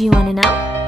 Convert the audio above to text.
Do you want to know?